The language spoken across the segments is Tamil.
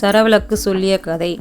சரவலக்கு சொல்லிய கதை.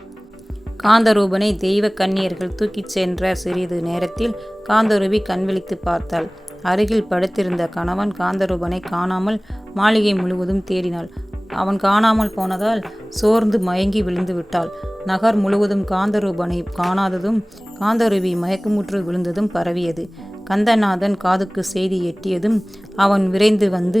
காந்தரூபனை தெய்வ கன்னியர்கள் தூக்கிச் சென்ற சிறிது நேரத்தில் காந்தரூபி கண்விழித்து பார்த்தாள். அருகில் படுத்திருந்த கணவன் காந்தரூபனை காணாமல் மாளிகை முழுவதும் தேடினாள். அவன் காணாமல் போனதால் சோர்ந்து மயங்கி விழுந்து விட்டாள். நகர் முழுவதும் காந்தரூபனை காணாததும் காந்தரூபி மயக்கமுற்று விழுந்ததும் பரவியது. கந்தநாதன் காதுக்கு செய்தி எட்டியதும் அவன் விரைந்து வந்து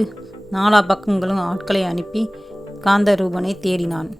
நாலா பக்கங்களும் ஆட்களை அனுப்பி காந்தரூபனை தேடினான்.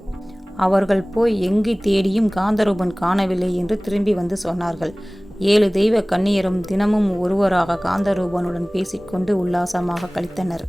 அவர்கள் போய் எங்கு தேடியும் காந்தரூபன் காணவில்லை என்று திரும்பி வந்து சொன்னார்கள். ஏழு தெய்வ கன்னியரும் தினமும் ஒருவராக காந்தரூபனுடன் பேசிக்கொண்டு உல்லாசமாக கழித்தனர்.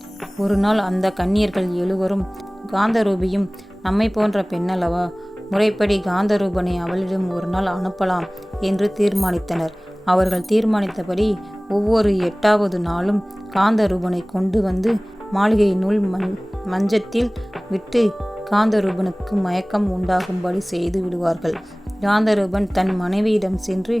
ஒரு நாள் அந்த கன்னியர்கள் எழுவரும் காந்தரூபியும் நம்மை போன்ற பெண்ணல்லவா? முறைப்படி காந்தரூபனை அவளிடம் ஒரு நாள் அனுப்பலாம் என்று தீர்மானித்தனர். அவர்கள் தீர்மானித்தபடி ஒவ்வொரு எட்டாவது நாளும் காந்தரூபனை கொண்டு வந்து மாளிகையினுள் மண் மஞ்சத்தில் விட்டு காந்தரூபனுக்கு மயக்கம் உண்டாகும்படி செய்து விடுவார்கள். காந்தரூபன் தன் மனைவியிடம் சென்று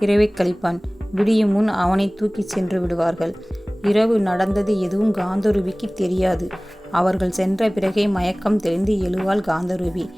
இரவை கழிப்பான். விடியும் முன் அவனை தூக்கிச் சென்று விடுவார்கள். இரவு நடந்தது எதுவும் காந்தரூபிக்கு தெரியாது. அவர்கள் சென்ற பிறகே மயக்கம் தெளிந்து எழுவாள் காந்தரூபி.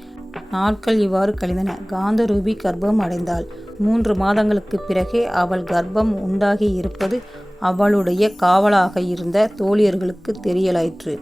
நாட்கள் இவ்வாறு கழிந்தன. காந்தரூபி கர்ப்பம் அடைந்தாள். மூன்று மாதங்களுக்கு பிறகே அவள் கர்ப்பம் உண்டாகி இருப்பது அவளுடைய காவலாக இருந்த தோழியர்களுக்கு தெரியலாயிற்று.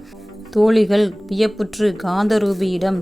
தோழிகள் வியப்புற்று காந்தரூபியிடம்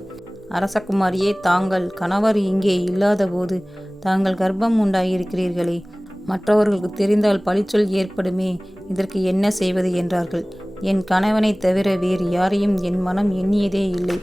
அரசகுமாரியே தாங்கள் கணவர் இங்கே இல்லாதபோது தாங்கள் கர்ப்பம் உண்டாகியிருக்கிறீர்களே மற்றவர்களுக்கு தெரிந்தால் பழிச்சொல் ஏற்படுமே. இதற்கு என்ன செய்வது? என்றார்கள். என் கணவனை தவிர வேறு யாரையும் என் மனம் எண்ணியதே இல்லை.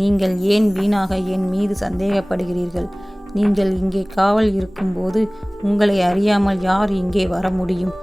நீங்கள் ஏன் வீணாக என் மீது சந்தேகப்படுகிறீர்கள்? நீங்கள் இங்கே காவல் இருக்கும்போது உங்களை அறியாமல் யார் இங்கே வர முடியும்?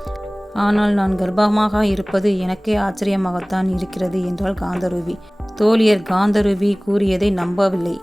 ஆனால் நான் கர்ப்பமாக இருப்பது எனக்கே ஆச்சரியமாகத்தான் இருக்கிறது என்றாள் காந்தரூபி. தோழியர் காந்தரூபி கூறியதை நம்பவில்லை.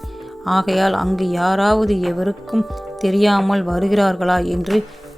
ஆகையால் அங்கு யாராவது எவருக்கும் தெரியாமல் வருகிறார்களா என்று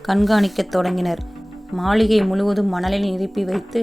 கண்காணிக்கத் தொடங்கினர். மாளிகை முழுவதும் மணலில் நிரப்பி வைத்து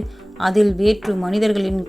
அதில் வேற்று மனிதர்களின்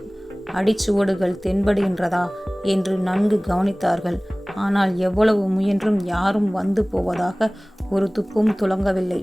அடிச்சுவடுகள் தென்படுகின்றதா என்று நன்கு கவனித்தார்கள். ஆனால் எவ்வளவு முயன்றும் யாரும் வந்து போவதாக ஒரு துப்பும் துலங்கவில்லை.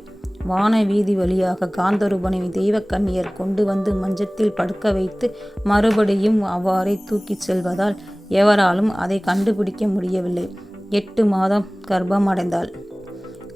வான வீதி வழியாக காந்தரூபனை தெய்வக்கண்ணியர் கொண்டு வந்து மஞ்சத்தில் படுக்க வைத்து மறுபடியும் அவ்வாறே தூக்கிச் செல்வதால் எவராலும் அதை கண்டுபிடிக்க முடியவில்லை. எட்டு மாதம் கர்ப்பம் அடைந்தாள்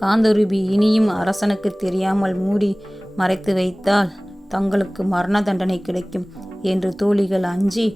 காந்தரூபி இனியும் அரசனுக்கு தெரியாமல் மூடி மறைத்து வைத்தால் தங்களுக்கு மரண தண்டனை கிடைக்கும் என்று தோழிகள் அஞ்சி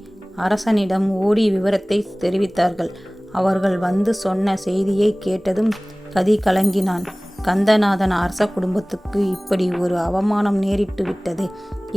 அரசனிடம் ஓடி விவரத்தை தெரிவித்தார்கள். அவர்கள் வந்து சொன்ன செய்தியை கேட்டதும் கதி கலங்கினான். கந்தநாதன் அரச குடும்பத்துக்கு இப்படி ஒரு அவமானம் நேரிட்டு விட்டது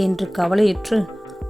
என்று கவலையுற்று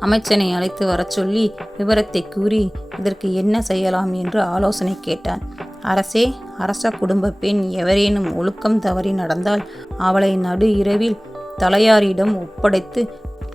அமைச்சனை அழைத்து வரச் சொல்லி விவரத்தை கூறி இதற்கு என்ன செய்யலாம் என்று ஆலோசனை கேட்டான். அரசே அரச குடும்ப பெண் எவரேனும் ஒழுக்கம் தவறி நடந்தால் அவளை நடு இரவில் தலையாரிடம் ஒப்படைத்து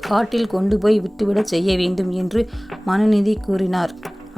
காட்டில் கொண்டு போய் விட்டுவிடச் செய்ய வேண்டும் என்று மனுநிதி கூறினார்.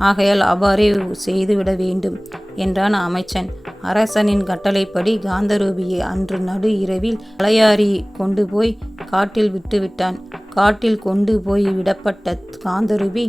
ஆகையால் அவ்வாறே செய்துவிட வேண்டும் என்றான் அமைச்சன். அரசனின் கட்டளைப்படி காந்தரூபியை அன்று நடு இரவில் தலையாரி கொண்டு போய் காட்டில் விட்டுவிட்டான். காட்டில் கொண்டு போய் விடப்பட்ட காந்தரூபி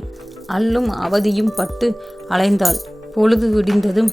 அல்லும் அவதியும் பட்டு அலைந்தாள். பொழுது விடிந்ததும்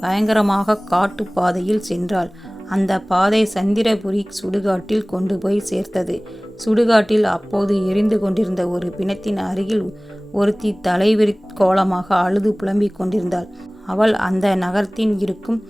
பயங்கரமாக காட்டு பாதையில் சென்றாள். அந்த பாதை சந்திரபுரி சுடுகாட்டில் கொண்டு போய் சேர்த்தது. சுடுகாட்டில் அப்போது எரிந்து கொண்டிருந்த ஒரு பிணத்தின் அருகில் ஒருத்தி தலைவிரி கோலமாக அழுது புலம்பிக் கொண்டிருந்தாள். அவள் அந்த நகரத்தின் இருக்கும்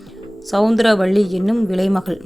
சவுந்தரவள்ளி என்னும் விலைமகள்.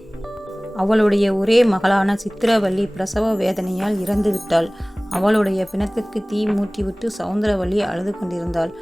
அவளுடைய ஒரே மகளான சித்திரவள்ளி பிரசவ வேதனையால் இறந்து விட்டாள். அவளுடைய பிணத்துக்கு தீ மூட்டிவிட்டு சவுந்தரவள்ளி அழுது கொண்டிருந்தாள்.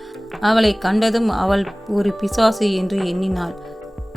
அவளை கண்டதும் அவள் ஒரு பிசாசு என்று எண்ணினாள்.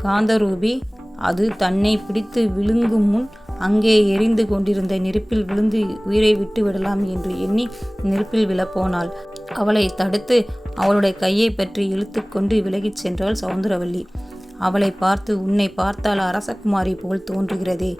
காந்தரூபி அது தன்னை பிடித்து விழுங்கும் முன் அங்கே எரிந்து கொண்டிருந்த நெருப்பில் விழுந்து உயிரை விட்டு விடலாம் என்று எண்ணி நெருப்பில் விழப்போனாள். அவளை தடுத்து அவளுடைய கையை பற்றி இழுத்து கொண்டு விலகிச் சென்றாள் சவுந்தரவல்லி. அவளை பார்த்து உன்னை பார்த்தால் அரசகுமாரி போல் தோன்றுகிறதே.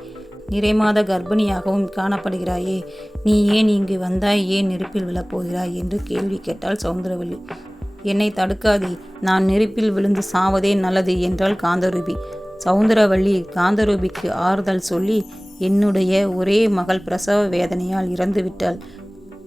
நிறைமாத கர்ப்பிணியாகவும் காணப்படுகிறாயே. நீ ஏன் இங்கு வந்தாய்? ஏன் நெருப்பில் விழப்போகிறாய்? என்று கேள்வி கேட்டாள் சவுந்தரவல்லி. என்னை தடுக்காதே. நான் நெருப்பில் விழுந்து சாவதே நல்லது என்றாள் காந்தரூபி. சவுந்தரவள்ளி காந்தரூபிக்கு ஆறுதல் சொல்லி என்னுடைய ஒரே மகள் பிரசவ வேதனையால் இறந்துவிட்டாள்.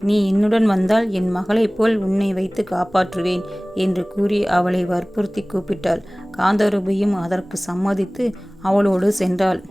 நீ என்னுடன் வந்தால் என் மகளைப் போல் உன்னை வைத்து காப்பாற்றுவேன் என்று கூறி அவளை வற்புறுத்தி கூப்பிட்டாள். காந்தரூபியும் அதற்கு சம்மதித்து அவளோடு சென்றாள்.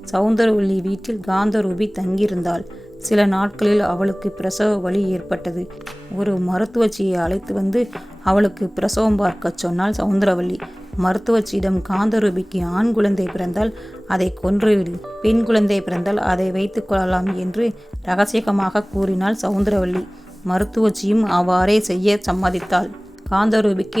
சவுந்தரவள்ளி வீட்டில் காந்தரூபி தங்கியிருந்தாள். சில நாட்களில் அவளுக்கு பிரசவ வலி ஏற்பட்டது. ஒரு மருத்துவச்சியை அழைத்து வந்து அவளுக்கு பிரசவம் பார்க்கச் சொன்னாள் சவுந்தரவள்ளி. மருத்துவச்சியிடம் காந்தரூபிக்கு ஆண் குழந்தை பிறந்தால் அதை கொன்றுவிடு. பெண் குழந்தை பிறந்தால் அதை வைத்துக் கொள்ளலாம் என்று ரகசியமாக கூறினாள் சவுந்தரவல்லி மருத்துவச்சியும் அவ்வாறே செய்ய சம்மதித்தாள். காந்தரூபிக்கு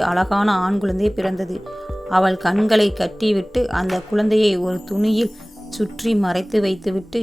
அழகான ஆண் குழந்தை பிறந்தது. அவள் கண்களை கட்டிவிட்டு அந்த குழந்தையை ஒரு துணியில் சுற்றி மறைத்து வைத்துவிட்டு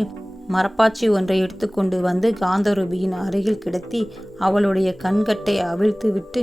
மரப்பாச்சி ஒன்றை எடுத்துக்கொண்டு வந்து காந்தரூபியின் அருகில் கிடத்தி அவளுடைய கண்கட்டை அவிழ்த்துவிட்டு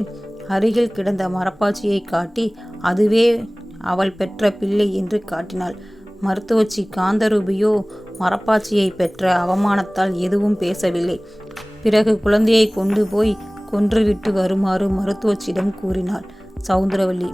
அருகில் கிடந்த மரப்பாச்சியை காட்டி அதுவே அவள் பெற்ற பிள்ளை என்று காட்டினாள். மருத்துவச்சி காந்தரூபியோ மரப்பாச்சியை பெற்ற அவமானத்தால் எதுவும் பேசவில்லை. பிறகு குழந்தையை கொண்டு போய் கொன்றுவிட்டு வருமாறு மருத்துவச்சியிடம் கூறினாள். சவுந்தரவல்லி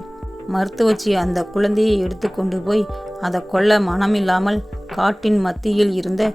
மருத்துவச்சி அந்த குழந்தையை எடுத்துக்கொண்டு போய் அதை கொல்ல மனமில்லாமல் காட்டின் மத்தியில் இருந்த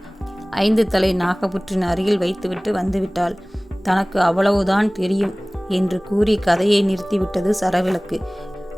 ஐந்து தலை நாகப்புற்றின் அருகில் வைத்துவிட்டு வந்துவிட்டாள். தனக்கு அவ்வளவுதான் தெரியும். என்று கூறி கதையை நிறுத்திவிட்டது சரவிளக்கு.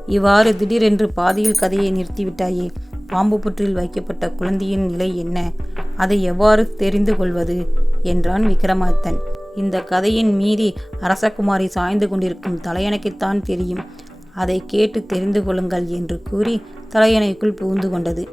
இவ்வாறு திடீரென்று பாதியில் கதையை நிறுத்திவிட்டாயே. பாம்பு புற்றில் வைக்கப்பட்ட குழந்தையின் நிலை என்ன? அதை எவ்வாறு தெரிந்து கொள்வது? என்றான் விக்ரமாதித்தன். இந்த கதையின் மீறி அரசகுமாரி சாய்ந்து கொண்டிருக்கும் தலையணைக்குத்தான் தெரியும். அதை கேட்டு தெரிந்து கொள்ளுங்கள் என்று கூறி தலையணைக்குள் புகுந்து கொண்டது.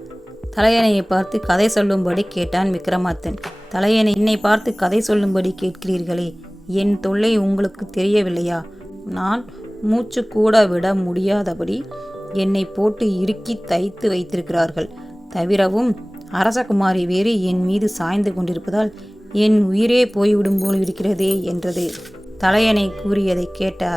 தலையணையை பார்த்து கதை சொல்லும்படி கேட்டான் விக்ரமாத்தன் தலையணை என்னை பார்த்து கதை சொல்லும்படி கேட்கிறீர்களே. என் தொல்லை உங்களுக்கு தெரியவில்லையா? நான் மூச்சு கூட விட முடியாதபடி என்னை போட்டு இறுக்கி தைத்து வைத்திருக்கிறார்கள். தவிரவும் அரசகுமாரி வேறு என் மீது சாய்ந்து கொண்டிருப்பதால் என் உயிரே போய்விடும் போல் இருக்கிறதே என்றது. தலையணை கூறியதை கேட்ட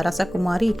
அரசகுமாரி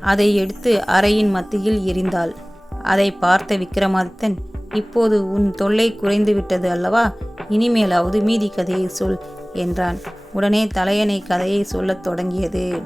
அதை எடுத்து அறையின் மத்தியில் எரிந்தாள் அதை பார்த்த விக்ரமாதித்தன் இப்போது உன் தொல்லை குறைந்து விட்டது அல்லவா? இனிமேலாவது மீதி கதையை சொல் என்றான். உடனே தலையணை கதையை சொல்லத் தொடங்கியது.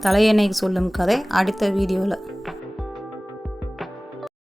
தலையணை சொல்லும் கதை அடுத்த வீடியோவில்